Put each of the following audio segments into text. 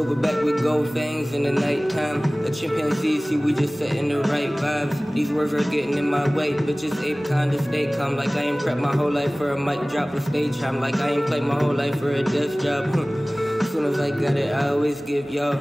Silverback with gold fangs in the nighttime. A chimpanzee, see, we just setting the right vibes. These words are getting in my way, bitches ape kinda stay calm. Like I ain't prepped my whole life for a mic drop or stage time. Like I ain't played my whole life for a desk job. Soon as I got it, I always give y'all.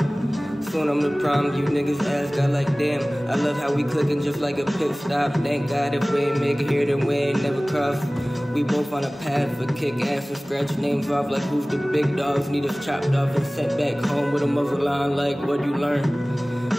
Soon I'm the problem, you niggas ask God like damn. I love how we clicking just like a pit stop. Thank God if we ain't make it here, then we ain't never cross. We both on a path for kick ass and scratch names off like who's the big dogs. Need us chopped off and sent back home with a muzzle line like what you learn.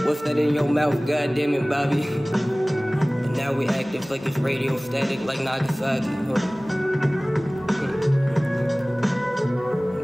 What's that in your mouth? God damn it, Bobby. And now we active like it's radio static like Nagasaki. Hmm.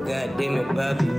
God damn it, Bobby.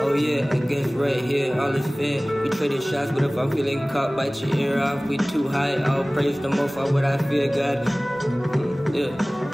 Oh yeah, I guess right here, all is fair. We traded shots, but if I'm feeling caught, bite your ear off. We too high, I'll praise the most for what I fear, God. Yeah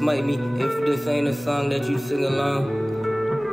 smite me if this ain't a song that you sing along.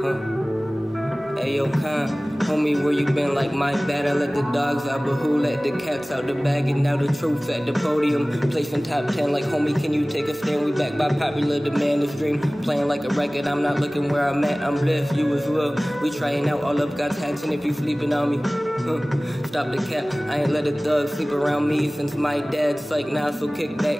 Huh? Hey, yo, Khan, homie, where you been? Like, my bad, I let the dogs out, but who let the cats out the bag? And now the troops at the podium, placing top 10. Like, homie, can you take a stand? We back by popular demand, this dream. Playing like a record, I'm not looking where I'm at, I'm blessed, you as well. We trying out all of God's hats, and if you sleeping on me, Stop the cap, I ain't let a thug sleep around me since my dad's psych now, so kick back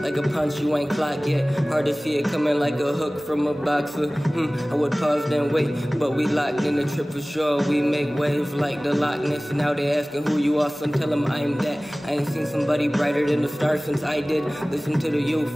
like a punch you ain't clocked yet. Hard to see it coming like a hook from a boxer. Hmm, I would pause then wait, but we locked in the trip for sure. We make waves like the Loch Ness, now they asking who you are, son. Tell them I'm that. I ain't seen somebody brighter than the stars since I did. Listen to the youth,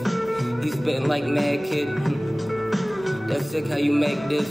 he's spitting like mad kid. Hmm. That's sick how you make this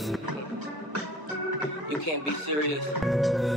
can't be serious.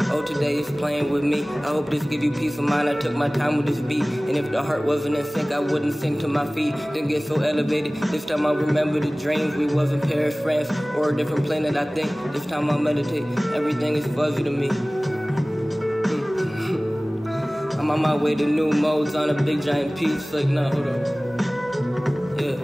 Oh, today is playing with me. I hope this give you peace of mind. I took my time with this beat. And if the heart wasn't in sync, I wouldn't sink to my feet. Then get so elevated. This time I remember the dreams. We was in Paris, France, or a different planet, I think. This time I'll meditate. Everything is fuzzy to me. I'm on my way to new modes on a big giant piece. Like, nah, hold on. Yeah.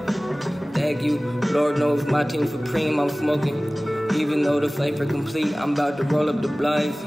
Thank you. Lord knows my team supreme. I'm smoking. Even though the cipher complete, I'm about to roll up the blinds.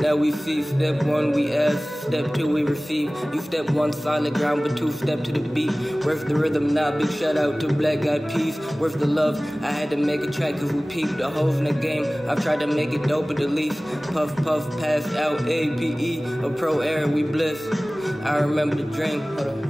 Now we see step one, we ask, step two, we receive. You step one, solid ground, but two, step to the beat. Worth the rhythm now? Big shout out to Black Eyed Peas. Worth the love? I had to make a track cause we peeped the holes in the game. I've tried to make it dope at the least. Puff, puff, passed out, APE, a pro air, we bliss. I remember the dream. Hold on.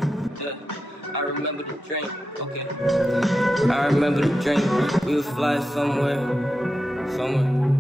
I remember the dream. Okay. I remember the dream. We would fly somewhere somewhere.